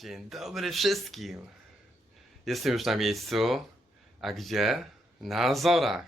Dzień dobry wszystkim. Jestem już na miejscu. A gdzie? Na Azorach.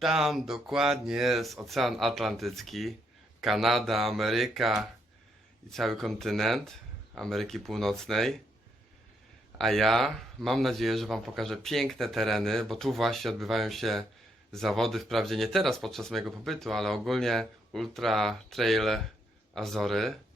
Tam dokładnie jest Ocean Atlantycki, Kanada, Ameryka i cały kontynent Ameryki Północnej. A ja mam nadzieję, że Wam pokażę piękne tereny, bo tu właśnie odbywają się zawody. Wprawdzie nie teraz podczas mojego pobytu, ale ogólnie Ultra Trail Azory.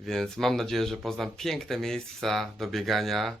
Więc mam nadzieję, że poznam piękne miejsca do biegania.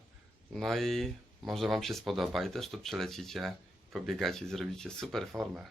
No i może Wam się spodoba i też tu przylecicie, pobiegacie i zrobicie super formę.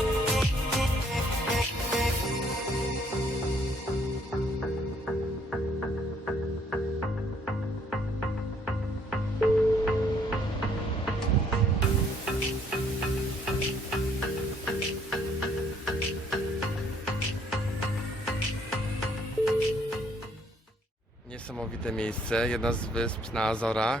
Niesamowite miejsce, jedna z wysp na Azorach.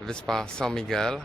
Wyspa San Miguel.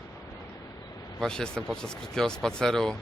Właśnie jestem podczas krótkiego spaceru,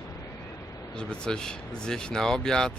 żeby coś zjeść na obiad,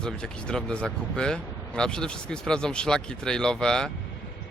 zrobić jakieś drobne zakupy. Ale przede wszystkim sprawdzam szlaki trailowe,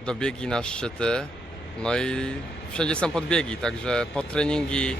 dobiegi na szczyty. No i wszędzie są podbiegi, także podtreningi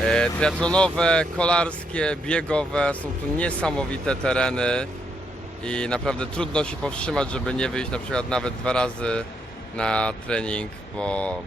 e, triatlonowe, kolarskie, biegowe. Są tu niesamowite tereny i naprawdę trudno się powstrzymać, żeby nie wyjść na przykład nawet dwa razy na trening, bo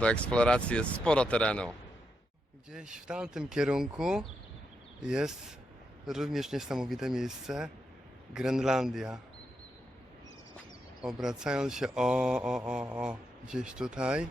do eksploracji jest sporo terenu. Gdzieś w tamtym kierunku jest również niesamowite miejsce Grenlandia. Obracając się o, o, o, o, gdzieś tutaj,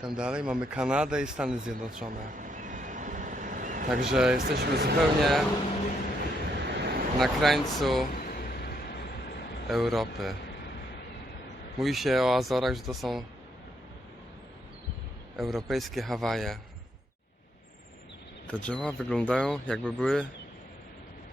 tam dalej mamy Kanadę i Stany Zjednoczone. Także jesteśmy zupełnie na krańcu Europy. Mówi się o Azorach, że to są europejskie Hawaje. Te drzewa wyglądają jakby były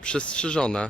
przystrzyżone.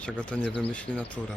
Czego to nie wymyśli natura.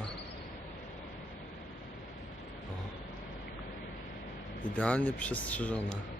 O. Idealnie przystrzyżone.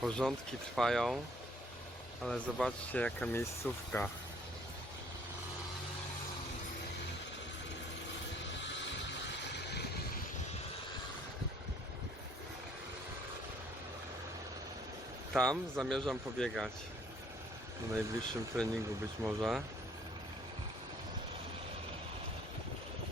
Porządki trwają, ale zobaczcie jaka miejscówka. Tam zamierzam pobiegać na najbliższym treningu być może.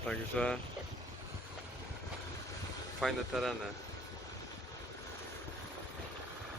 Także fajne tereny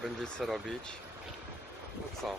będzie co robić. No co?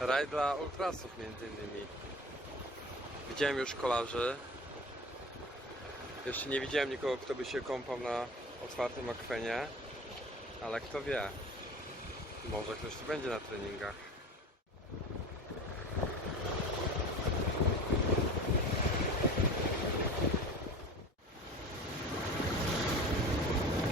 Raj dla ultrasów między innymi. Widziałem już kolarzy. Jeszcze nie widziałem nikogo, kto by się kąpał na otwartym akwenie. Ale kto wie? Może ktoś tu będzie na treningach.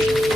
Thank you.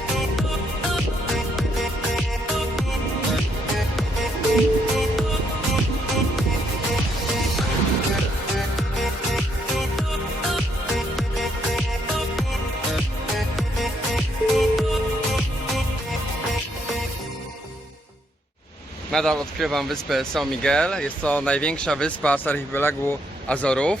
Nadal odkrywam wyspę São Miguel. Jest to największa wyspa z archipelagu Azorów.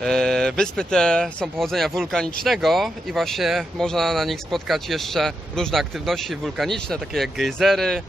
E, Wyspy te są pochodzenia wulkanicznego i właśnie można na nich spotkać jeszcze różne aktywności wulkaniczne, takie jak gejzery.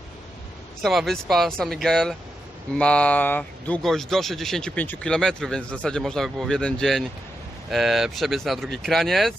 Sama wyspa São Miguel ma długość do 65 km, więc w zasadzie można by było w jeden dzień e, przebiec na drugi kraniec.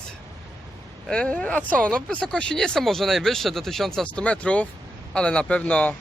E, a co? No wysokości nie są może najwyższe do 1100 metrów, ale na pewno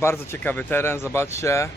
bardzo ciekawy teren. Zobaczcie,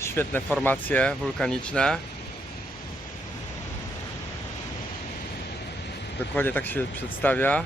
świetne formacje wulkaniczne. Dokładnie tak się przedstawia.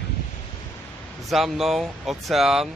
Za mną ocean.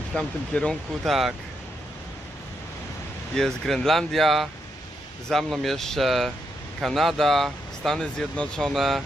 I w tamtym kierunku tak. Jest Grenlandia. Za mną jeszcze Kanada, Stany Zjednoczone.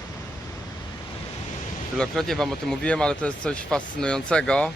Wielokrotnie Wam o tym mówiłem, ale to jest coś fascynującego,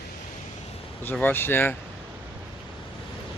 że właśnie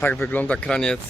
tak wygląda kraniec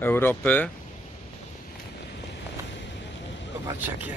Europy. Zobaczcie jakie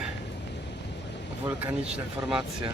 wulkaniczne formacje.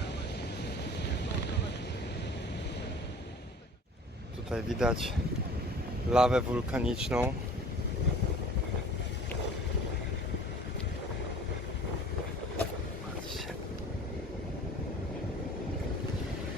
Tutaj widać lawę wulkaniczną.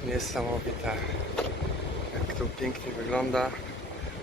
Niesamowite. Tu pięknie wygląda.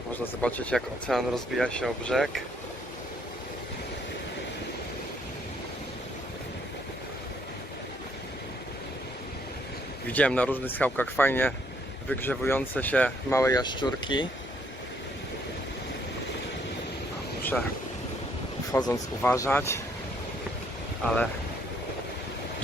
Można zobaczyć jak ocean rozbija się o brzeg. Widziałem na różnych skałkach fajnie wygrzewujące się małe jaszczurki. Muszę wchodząc uważać, ale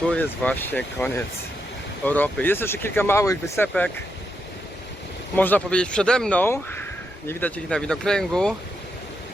tu jest właśnie koniec Europy. Jest jeszcze kilka małych wysepek, można powiedzieć przede mną. Nie widać ich na widokręgu,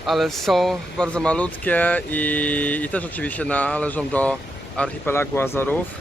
ale są bardzo malutkie i, i też oczywiście należą do archipelagu Azorów.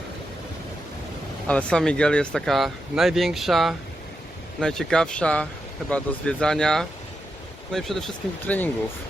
Ale San Miguel jest taka największa, najciekawsza chyba do zwiedzania. No i przede wszystkim do treningów.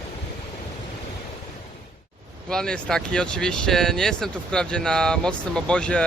Plan jest taki, oczywiście nie jestem tu wprawdzie na mocnym obozie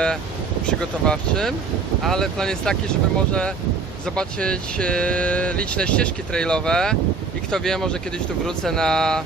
przygotowawczym, ale plan jest taki, żeby może zobaczyć e, liczne ścieżki trailowe i kto wie, może kiedyś tu wrócę na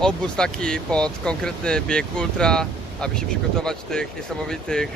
obóz taki pod konkretny bieg ultra, aby się przygotować w tych niesamowitych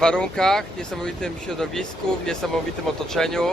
warunkach, niesamowitym środowisku, w niesamowitym otoczeniu,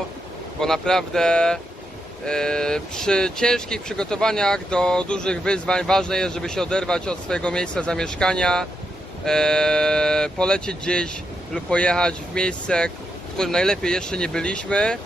bo naprawdę e, przy ciężkich przygotowaniach do dużych wyzwań ważne jest, żeby się oderwać od swojego miejsca zamieszkania, e, polecieć gdzieś lub pojechać w miejsce, w którym najlepiej jeszcze nie byliśmy,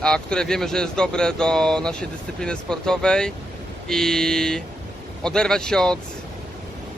a które wiemy, że jest dobre do naszej dyscypliny sportowej i oderwać się od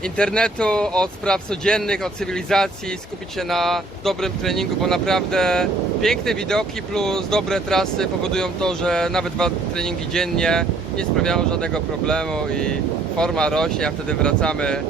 internetu, od spraw codziennych, od cywilizacji, skupić się na dobrym treningu, bo naprawdę piękne widoki plus dobre trasy powodują to, że nawet dwa treningi dziennie nie sprawiają żadnego problemu i forma rośnie, a wtedy wracamy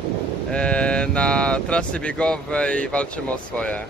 e, na trasy biegowe i walczymy o swoje.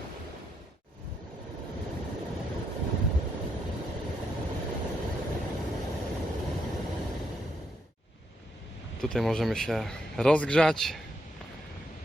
Tutaj możemy się rozgrzać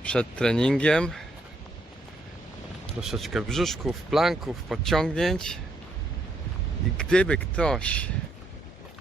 przed treningiem. Troszeczkę brzuszków, planków, podciągnięć. I gdyby ktoś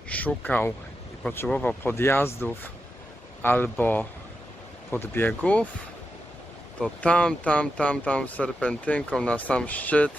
szukał i potrzebował podjazdów albo podbiegów, to tam, tam, tam, tam serpentynką na sam szczyt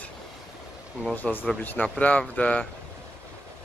można zrobić naprawdę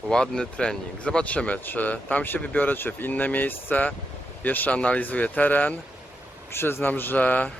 ładny trening. Zobaczymy, czy tam się wybiorę, czy w inne miejsce. Jeszcze analizuję teren. Przyznam, że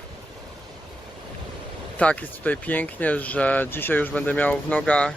tak jest tutaj pięknie, że dzisiaj już będę miał w nogach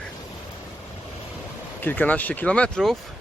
kilkanaście kilometrów.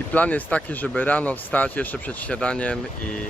I plan jest taki, żeby rano wstać jeszcze przed śniadaniem i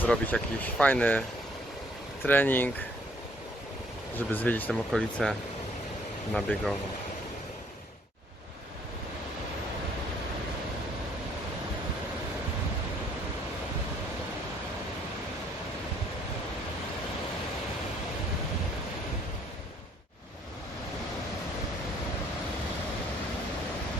zrobić jakiś fajny trening, żeby zwiedzić tę okolicę na biegowo.